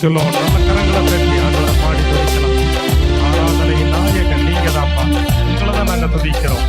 சொல்லுவோம் நம்ம கரங்களை தட்டி ஆண்டவரை பாடி துவைக்கலாம். ஆராதனை நாயகன் நீங்க தான்ப்பா உங்களை தான் நாங்க துதிக்கிறோம்.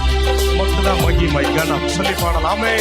உமக்கு தான் மகிமை கனம். சொல்லி பாடலாமே.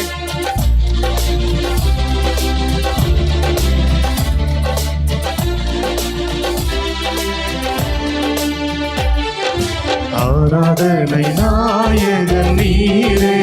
ஆராதனை நாயகன் நீரே.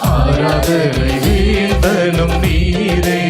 ஆராதனை வேந்தனும் நீரே.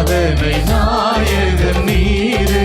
ஆராதனை நாயகர் நீரே.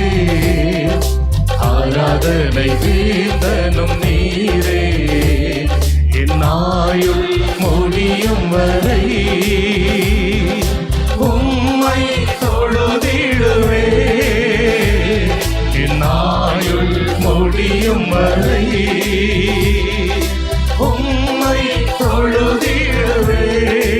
ஆராதனை வேந்தனும்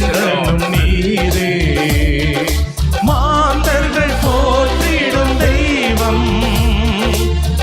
Yes, நீரே. மாந்தர்கள் போற்றிடும் தெய்வம்.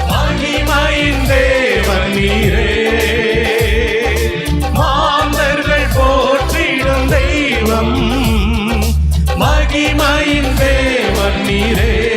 மகிமையின் தேவன் நீரே. மாந்தர்கள் போற்றிடும் தெய்வம். மகிமையின் தேவன் நீரே.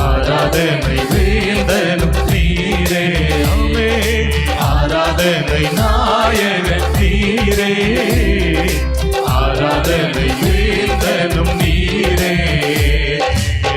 ஆராதனை வேந்தனும் நீரே அம்மே ஆராதனை நாயகன் நீரே ஆராதனை வேந்தனும் நீரே.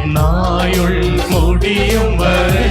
நாயுள் முடியும் வரை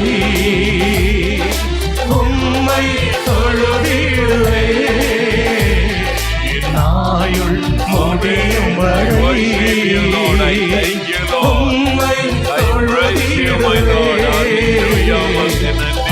உம்மை தொழுதிடுவே. நாயுள் முடியும் வரை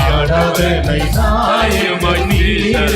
ஆராதனை my Jesus.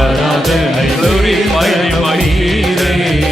ஆராதனை Glorify my Jesus.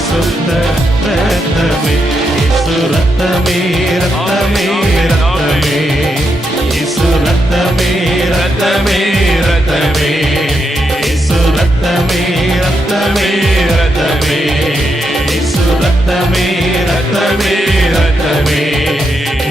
பரிசுத்த ரத்தமே இயேசு ரத்தமே ரத்தமே ரத்தமே. இயேசு ரத்தமே ரத்தமே ரத்தமே. இயேசு ரத்தமே ரத்தமே ரத்தமே. இயேசு ரத்தமே ரத்தமே ரத்தமே.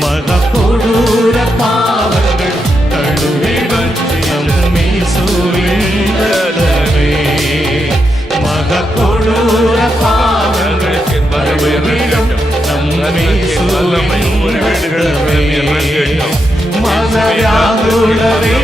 மக கொடூர பாவங்கள் கழுவிடும் மீசுவின் ரத்தமே. மக கொடூர பாவங்கள் கழுவிடும் வல்லமை மனதாகுலவே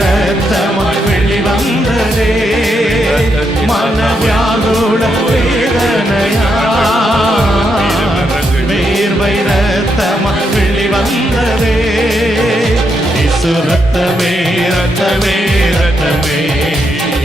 ரத்தமாய் வெள்ளி வந்ததே மனவியாகுல வேதனையா மேர்வை ரத்தமாய் வெள்ளி வந்ததே இசு ரத்தமே ரத்தமே ரத்தமே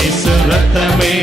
இசு ரத்தமே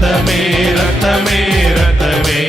ரத்தமே ரத்தமே ரத்தமே.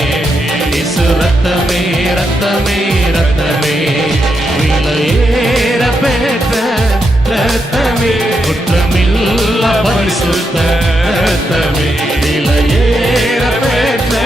இசு ரத்தமே ரத்தமே ரத்தமே. விலையேற பெற்ற ரத்தமே. குற்றமில்ல பரிசுத்த ரத்தமே. விலையேற பெற்ற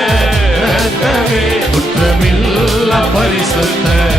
ரத்தமே. குற்றமில்ல பரிசுத்த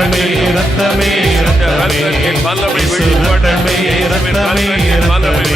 ரத்தமே ரத்தமே ரத்தமே. ரத்தத்தின் வல்லமை இசு ரத்தமே ரத்தமே. ரத்தமே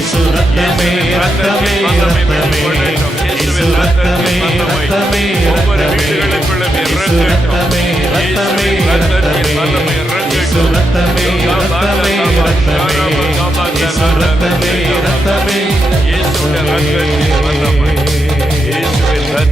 இசு ரத்தமே ரத்தமே. ரத்தமே இசு ரத்தமே ரத்தமே ஒவ்வொரு ரத்தமே. வீடுகளுக்குள்ளும் ரத்தமே ரத்தமே ரத்தமே. இசு ரத்தமே ரத்தமே ரத்தமே. ரத்தமே ரத்தமே.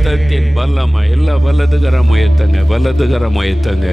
ரத்தத்தின் வல்லமை எல்லாம் வலதுகரம் உயர்த்தங்க வலதுகரம் உயர்த்தங்க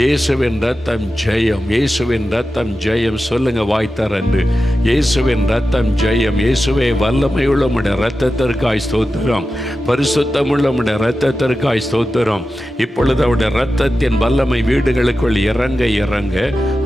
இயேசுவின் ரத்தம் ஜெயம் இயேசுவின் ரத்தம் ஜெயம். சொல்லுங்க வாய்த்தரண்டு இயேசுவின் ரத்தம் ஜெயம் இயேசுவே வல்லமையுள்ள உம்முடைய ரத்தத்திற்காய் ஸ்தோத்திரம். பரிசுத்தமுள்ள உம்முடைய ரத்தத்திற்காய் ஸ்தோத்திரம். இப்பொழுது அவருடைய ரத்தத்தின் வல்லமை வீடுகளுக்குள் இறங்க இறங்க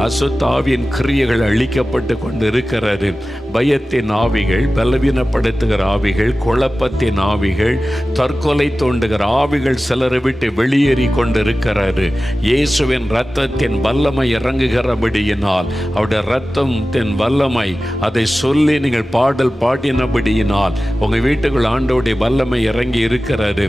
அசுத்தாவின் கிரியைகள் அழிக்கப்பட்டு கொண்டு இருக்கிறது பயத்தின் ஆவிகள் பலவீனப்படுத்துகிற ஆவிகள் குழப்பத்தின் ஆவிகள் தற்கொலை தோண்டுகிற ஆவிகள் சிலரை விட்டு வெளியேறி கொண்டிருக்கிறாரு. இயேசுவின் ரத்தத்தின் வல்லமை இறங்குகிறபடியினால் அவருடைய ரத்தத்தின் வல்லமை அதை சொல்லி நீங்கள் பாடல் பாடினபடியினால் உங்க வீட்டுக்குள் ஆண்டோடைய வல்லமை இறங்கி இருக்கிறாரு.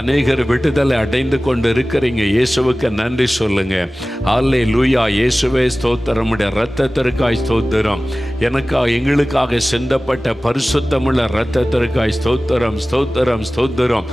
அநேகர் விடுதலை அடைந்து கொண்டு இருக்கிறீங்க இயேசுவுக்கு நன்றி சொல்லுங்க. அல்லே லூயா இயேசுவே ஸ்தோத்திரம். உடைய ரத்தத்திற்காய் ஸ்தோத்திரம். எனக்காக எங்களுக்காக சிந்தப்பட்ட பரிசுத்தமுள்ள ரத்தத்திற்காய் ஸ்தோத்திரம் ஸ்தோத்திரம் ஸ்தோத்திரம்.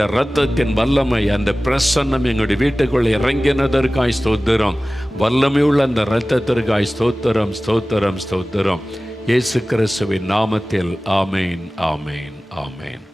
உடைய ரத்தத்தின் வல்லமை அந்த பிரசன்னம் எங்களுடைய வீட்டுக்குள் இறங்கினதற்காய் ஸ்தோத்திரம். வல்லமையுள்ள அந்த ரத்தத்திற்காய் ஸ்தோத்திரம் ஸ்தோத்திரம் ஸ்தோத்திரம். இயேசு கிறிஸ்துவின் நாமத்தில் ஆமேன் ஆமேன் ஆமேன்.